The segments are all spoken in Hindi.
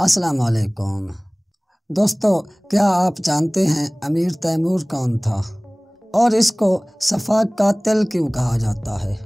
अस्सलाम वालेकुम दोस्तों, क्या आप जानते हैं अमीर तैमूर कौन था? और इसको सफ़ा कातिल क्यों कहा जाता है?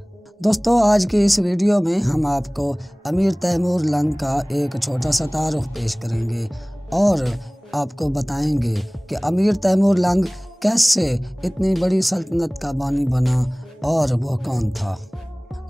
दोस्तों, आज की इस वीडियो में हम आपको अमीर तैमूर लंग का एक छोटा सा तारुफ पेश करेंगे और आपको बताएँगे कि अमीर तैमूर लंग कैसे इतनी बड़ी सल्तनत का बानी बना और वो कौन था।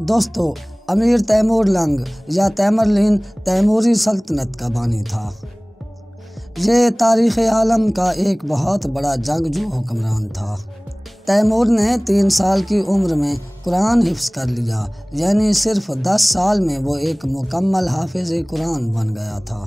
दोस्तों अमीर तैमूर लंग, या तैमरलिन तैमूरी सल्तनत का बानी था। ये तारीख़ आलम का एक बहुत बड़ा जंगजू हुक्मरान था। तैमूर ने तीन साल की उम्र में कुरान हिफ्स कर लिया, यानी सिर्फ़ दस साल में वो एक मुकम्मल हाफिज कुरान बन गया था।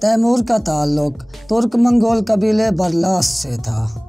तैमूर का ताल्लुक तुर्क मंगोल कबीले बरलास से था।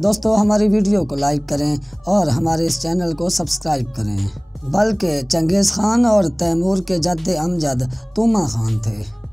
दोस्तों, हमारी वीडियो को लाइक करें और हमारे इस चैनल को सब्सक्राइब करें। बल्कि चंगेज़ खान और तैमूर के जद अमजद तुमा खान थे।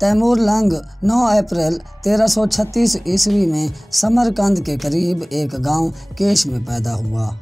तैमूर लंग 9 अप्रैल 1336 ईस्वी में समरकंद के करीब एक गाँव केश में पैदा हुआ।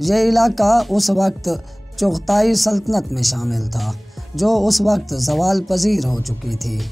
यह इलाका उस वक्त चुगताई सल्तनत में शामिल था, जो उस वक्त जवाल पजीर हो चुकी थी।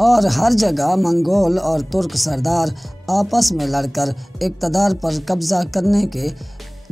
और हर जगह मंगोल और तुर्क सरदार आपस में लड़कर इकतदार पर कब्ज़ा करने के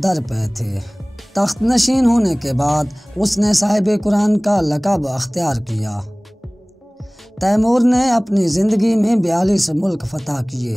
दर पे थे। तख्त नशीन होने के बाद उसने साहिब कुरान का लकब अख्तियार किया। तैमूर ने अपनी ज़िंदगी में बयालीस मुल्क फतह किए।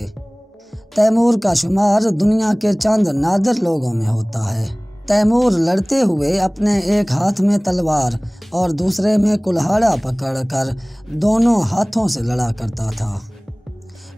तैमूर का शुमार दुनिया के चंद नादर लोगों में होता है। तैमूर लड़ते हुए अपने एक हाथ में तलवार और दूसरे में कुल्हाड़ा पकड़कर दोनों हाथों से लड़ा करता था।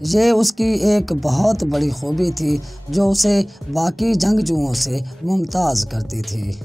ये उसकी एक बहुत बड़ी खूबी थी, जो उसे बाकी जंगजुओं से मुमताज़ करती थी।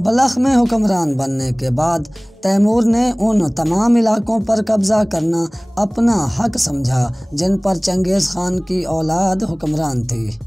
बलख में हुक्मरान बनने के बाद तैमूर ने उन तमाम इलाकों पर कब्ज़ा करना अपना हक समझा, जिन पर चंगेज़ खान की औलाद हुक्मरान थी।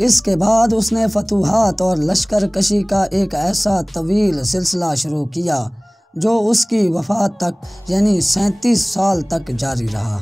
इसके बाद उसने फतूहत और लश्कर कशी का एक ऐसा तवील सिलसिला शुरू किया, जो उसकी वफात तक, यानी सैंतीस साल तक जारी रहा।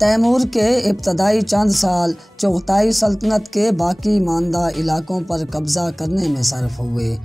तैमूर के इब्तदाई चंद साल, चौथाई सल्तनत के बाकी मानदा इलाकों पर कब्ज़ा करने में सरफ हुए।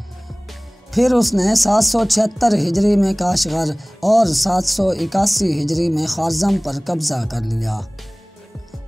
फिर उसने सात सौ छिहत्तर हिजरी में काशगर और सात सौ इक्यासी हिजरी में खारजम पर कब्ज़ा कर लिया।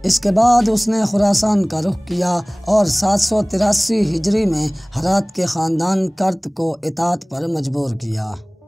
इसके बाद उसने खुरासान का रुख किया और सात सौ तिरासी हिजरी में हरात के ख़ानदान कर्त को इतात पर मजबूर किया।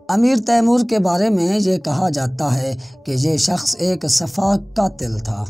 अमीर तैमूर के बारे में ये कहा जाता है कि ये शख्स एक सफ़ा कातिल था,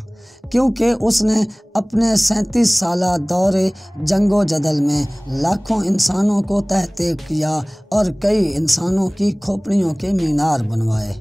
क्योंकि उसने अपने सैंतीस साल दौरे जंगो जदल में लाखों इंसानों को तहते किया और कई इंसानों की खोपड़ियों के मीनार बनवाए।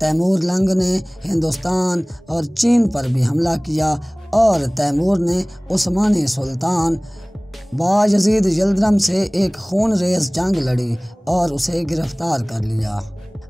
तैमूर लंग ने हिंदुस्तान और चीन पर भी हमला किया और तैमूर ने उस्मानी सुल्तान बायजीद यलदरम से एक खून रेस जंग लड़ी और उसे गिरफ़्तार कर लिया।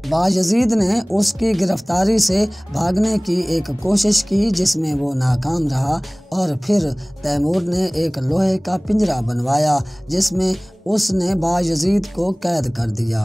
बायजीद ने उसकी गिरफ्तारी से भागने की एक कोशिश की जिसमें वो नाकाम रहा और फिर तैमूर ने एक लोहे का पिंजरा बनवाया जिसमें उसने बायजीद को कैद कर दिया।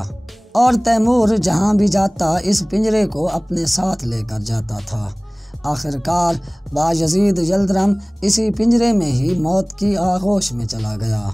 और तैमूर जहाँ भी जाता इस पिंजरे को अपने साथ लेकर जाता था। आखिरकार बायजीद जल्दरम इसी पिंजरे में ही मौत की आगोश में चला गया।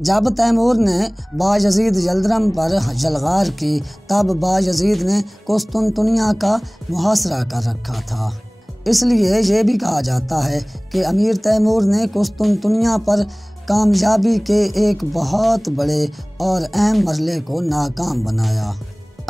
जब तैमूर ने बायजीद जल्दरम पर जलगार की, तब बायजीद ने कुस्तुनतुनिया का मुहासरा कर रखा था। इसलिए ये भी कहा जाता है कि अमीर तैमूर ने कुस्तुनतुनिया पर कामयाबी के एक बहुत बड़े और अहम मरले को नाकाम बनाया।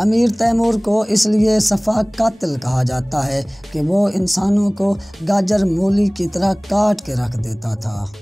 अमीर तैमूर को इसलिए सफ़ा कातिल कहा जाता है कि वो इंसानों को गाजर मूली की तरह काट के रख देता था।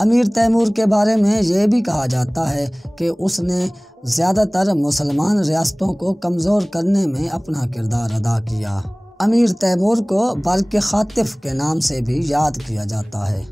अमीर तैमूर के बारे में ये भी कहा जाता है कि उसने ज़्यादातर मुसलमान रियासतों को कमज़ोर करने में अपना किरदार अदा किया। अमीर तैमूर को बल्कि खातिफ के नाम से भी याद किया जाता है।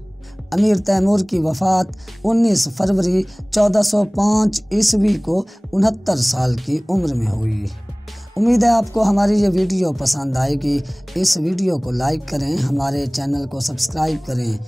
अमीर तैमूर की वफ़ात 19 फरवरी 1405 ईस्वी को उनहत्तर साल की उम्र में हुई। उम्मीद है आपको हमारी ये वीडियो पसंद आएगी। इस वीडियो को लाइक करें, हमारे चैनल को सब्सक्राइब करें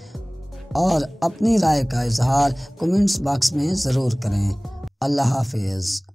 और अपनी राय का इजहार कमेंट्स बॉक्स में ज़रूर करें। अल्लाह हाफिज़।